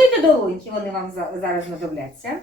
Готуйте долоньки, вони вам зараз знадобляться.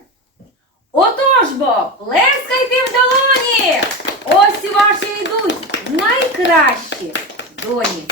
Отож бо, плескайте в долоні! Ось ваші йдуть найкращі доні.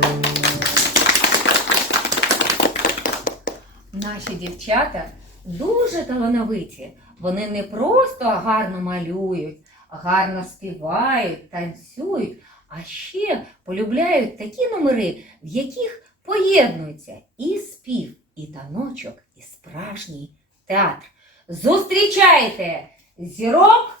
гарно співають, танцюють, а ще полюбляють такі номери, в яких поєднуються і спів, і таночок, і справжній театр. Зустрічайте зірок,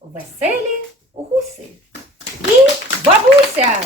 веселі гуси і бабуся!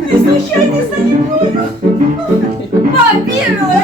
Не знущайтесь наді мною. Повірили.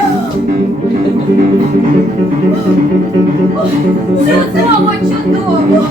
Чудово, чудово.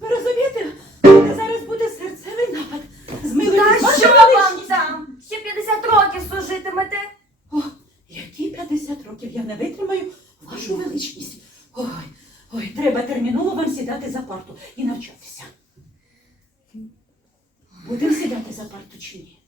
Ви розумієте, у мене зараз буде серцевий напад. Змилуйтесь, Та ваша що вам величність. там? Ще 50 років служитимете. О, які 50 років я не витримаю вашу величність. Ой, ой, треба терміново вам сідати за парту і навчатися. Будемо сідати за парту чи ні?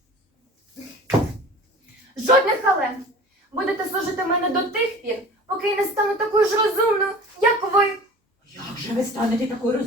Жодних але. Будете служити мене до тих пір, поки я не стану такою ж розумною, як ви. Як же ви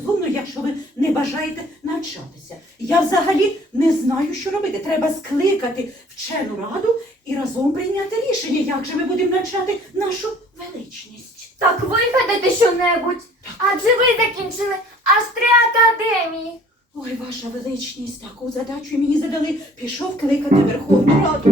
станете якщо ви не бажаєте навчатися? Я взагалі не знаю, що робити. Треба скликати вчену раду і разом прийняти рішення, як же ми будемо навчати нашу величність. Так вигадайте щонебудь. Адже ви закінчили аж три академії. Ой, ваша величність, таку задачу мені задали. Пішов кликати Верховну Раду.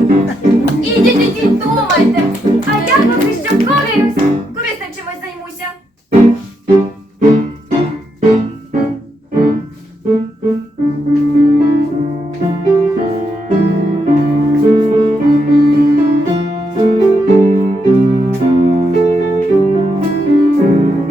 Ідіть, ідіть, думайте. А я поки що корюсь. Корисним чимось займуся.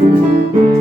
Якщо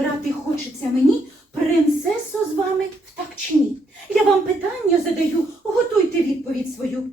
Зіграти хочеться мені принцесо з вами в так чи ні? Я вам питання задаю, готуйте відповідь свою.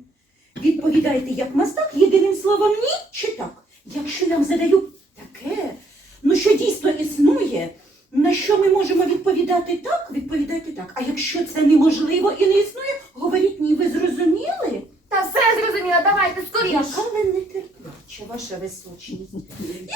Відповідайте як мастак, єдиним словом ні чи так. Якщо я вам задаю таке, ну що дійсно існує, на що ми можемо відповідати так, відповідайте так. А якщо це неможливо і не існує, говоріть ні. Ви зрозуміли? Та все зрозуміла, давайте скоріше. Яка ви нетерпляча, ваша височність.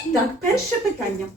І так, перше питання.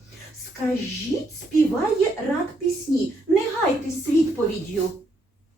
Скажіть, співає рак пісні. Не гайтесь з відповіддю.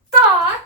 Так.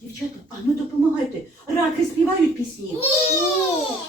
Дівчата, а ну допомагайте. Раки співають пісні? Ні.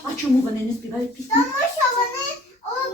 А чому вони не співають пісні? Тому що вони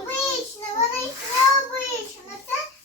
обичні, вони необичні. Це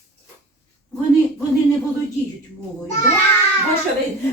Вони, вони не володіють мовою.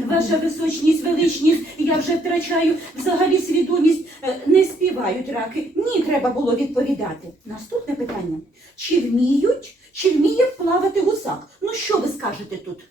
Ваша, височність, величність, я вже втрачаю взагалі свідомість. Е, Не співають раки. Ні, треба було відповідати. Наступне питання. Чи вміють, чи вміє плавати гусак? Ну що ви скажете тут?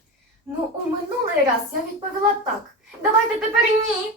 Ну, у минулий раз я відповіла так. Давайте тепер ні.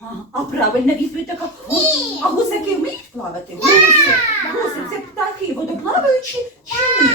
А, а правильна відповідь така. Ні. А гусаки вміють плавати? Гуси. Гуси це птахи водоплаваючі чи ні?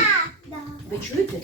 Ви чуєте?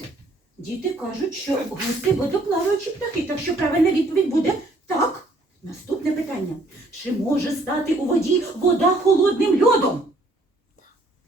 Діти кажуть, що гуси водоплаваючі птахи, так що правильна відповідь буде так. Наступне питання. Чи може стати у воді вода холодним льодом?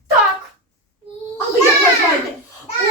Так. А ви як вважаєте,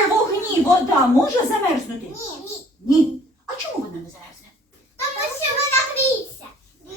у вогні вода може замерзнути? Ні, ні. Ні. А чому вона не замерзне? Тому що вона гріється.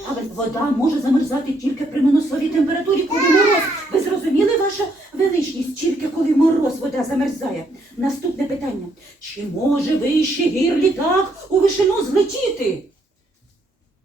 А ви- вода може замерзати тільки при мінусовій температурі, коли мороз. Ви зрозуміли, ваша величність, тільки коли мороз вода замерзає. Наступне питання. Чи може вище гір літак у вишину злетіти?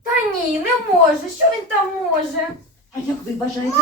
Та ні, не може. Що він там може? А як ви вважаєте?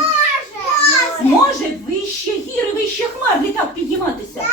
Може. Може вище гір, вище хмар літак підніматися?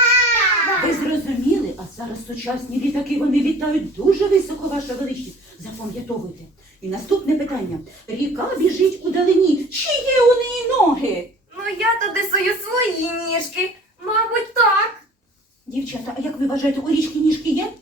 Ви зрозуміли? А зараз сучасні літаки вони літають дуже високо, ваша величність. Запам'ятовуйте. І наступне питання. Ріка біжить у далині. Чи є у неї ноги? Ну я туди сую свої ніжки. Дівчата, а як ви вважаєте, у річки ніжки є?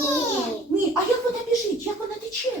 Ні. Ні. А як вона біжить? Як вона тече?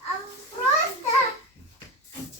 А просто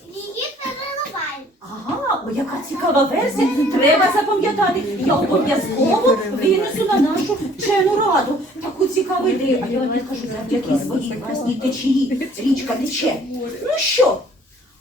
її переливають. Ага, о, яка цікава версія. Треба запам'ятати. Я обов'язково винесу на нашу вчену раду. Таку цікаву ідею. А я вам кажу, завдяки своїй власній течії річка тече. Ну що?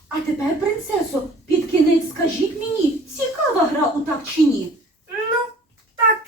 А тепер, принцесо, під кінець скажіть мені, цікава гра у так чи ні?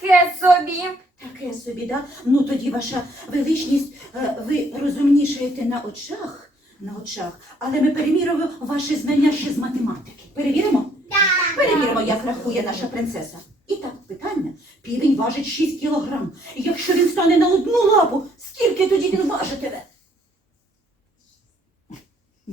Таке собі. Таке собі, да? Ну тоді ваша величність, е, ви розумнішаєте на очах, на очах, але ми перевіримо ваші знання ще з математики. Перевіримо? Так. Перевіримо, як рахує наша принцеса. І так, питання. Півень важить 6 кілограм. Якщо він стане на одну лапу, скільки тоді він важитиме?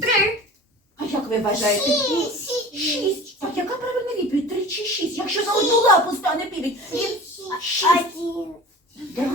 Три. А як ви вважаєте? Шість. Шість. Так яка правильна відповідь? Три чи шість? Якщо на одну лапу стане півень, він шість. Один. Да?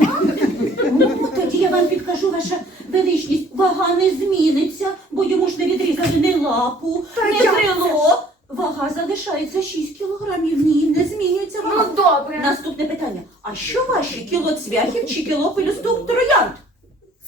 Ну, тоді я вам підкажу, ваша величність, вага не зміниться, бо йому ж не відрізали ні лапу, ні крило. Вага залишається 6 кілограмів. Ні, не змінюється вага. Ну, добре. Наступне питання. А що ваші кіло цвяхів чи кіло пелюсток троянд?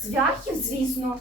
Цвяхів, звісно.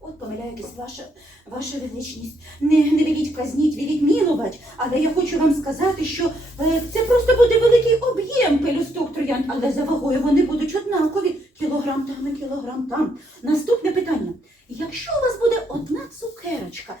От помиляєтесь, ваша, ваша величність. Не, не веліть казніть, веліть мілувати. Але я хочу вам сказати, що е, це просто буде великий об'єм пелюсток троянд, але за вагою вони будуть однакові. Кілограм там і кілограм там. Наступне питання. Якщо у вас буде одна цукерочка,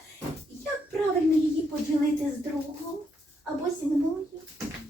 як правильно її поділити з другом або зі мною?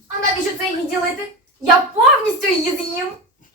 А навіщо це її ділити? Я повністю її з'їм.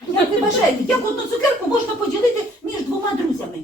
Як ви вважаєте, як одну цукерку можна поділити між двома друзями?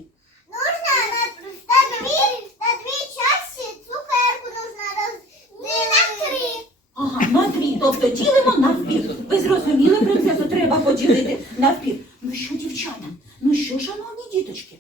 Нужно на, на дві, на дві часті цукерку нужно розділити. на три. Ага, на дві, тобто ділимо навпіл. Ви зрозуміли, принцесу, треба поділити навпіл. Ну що, дівчата, ну що, шановні діточки,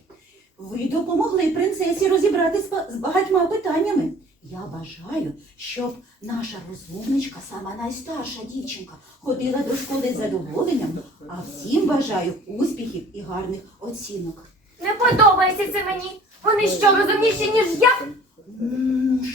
ви допомогли принцесі розібратися з з багатьма питаннями. Я бажаю, щоб наша розумничка, сама найстарша дівчинка, ходила до школи з задоволенням, а всім бажаю успіхів і гарних оцінок. Не подобається це мені. Вони що, розумніші, ніж я?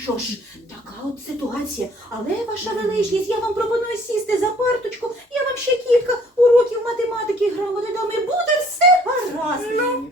Що ж, така от ситуація. Але, ваша величність, я вам пропоную сісти за парточку. Я вам ще кілька уроків математики грамоти дам і буде все гаразд. Ну,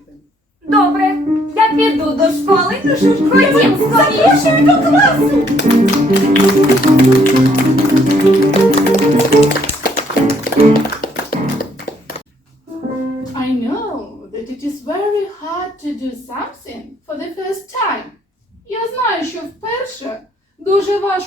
добре. Я піду до школи. Ну що ж, ходім скоріше. до класу.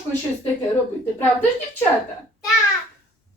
Дуже щось таке робити, правда ж, дівчата? Так.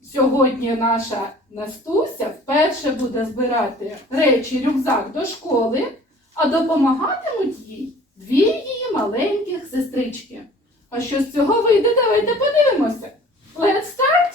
Сьогодні наша Настуся вперше буде збирати речі рюкзак до школи, а допомагатимуть їй дві її маленьких сестрички. А що з цього вийде, давайте подивимося. Let's start!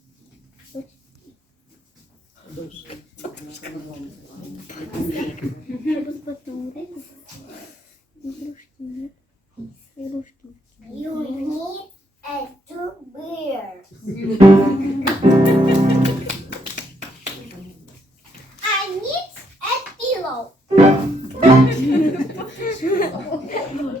ちょっと。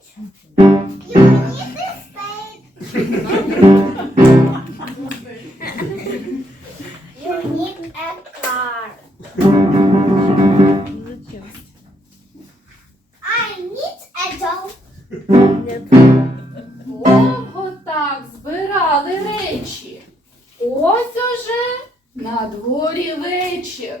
На дворі вечір.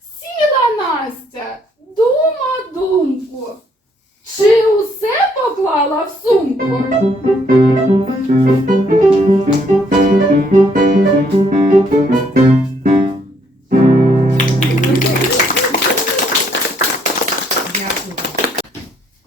Сіла Настя, дума думку. Чи усе поклала в сумку?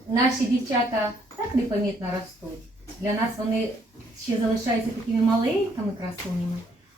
Наші дівчата так непомітно ростуть. Для нас вони ще залишаються такими маленькими красунями.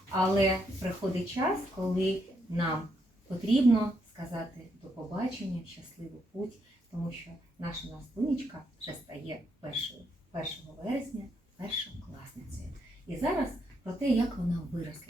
Але приходить час, коли нам потрібно сказати до побачення, щасливу путь, тому що наша настунечка вже стає першою 1 вересня, першокласницею. І зараз про те, як вона виросла.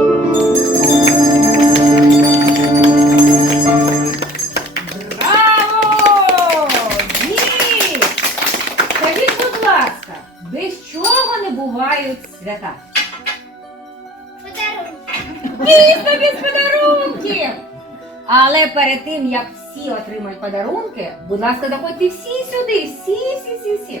Як всі отримають подарунки, будь ласка, заходьте всі сюди, всі, всі, всі, всі.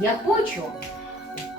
Я хочу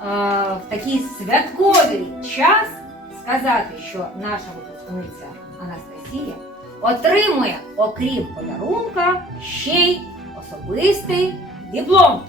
а, в такий святковий час сказати, що наша випускниця Анастасія отримує, окрім подарунка, ще й особистий диплом.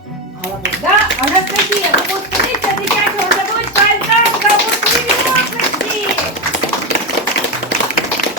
Молода Анастасія, випускниця дитячого садочка Альтанка, випускниці!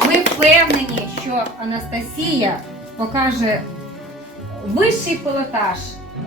Ми впевнені, що Анастасія покаже вищий пілотаж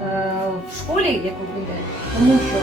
е, в школі, яку буде, тому що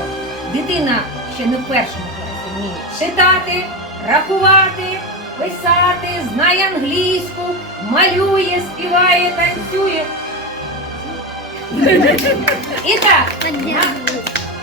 дитина ще не в першому класі вміє читати, рахувати, писати, знає англійську, малює, співає, танцює. І так,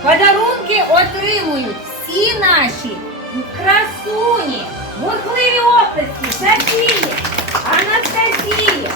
подарунки отримують всі наші красуні, бурхливі оплески, Софії, Анастасія,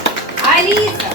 Аліса,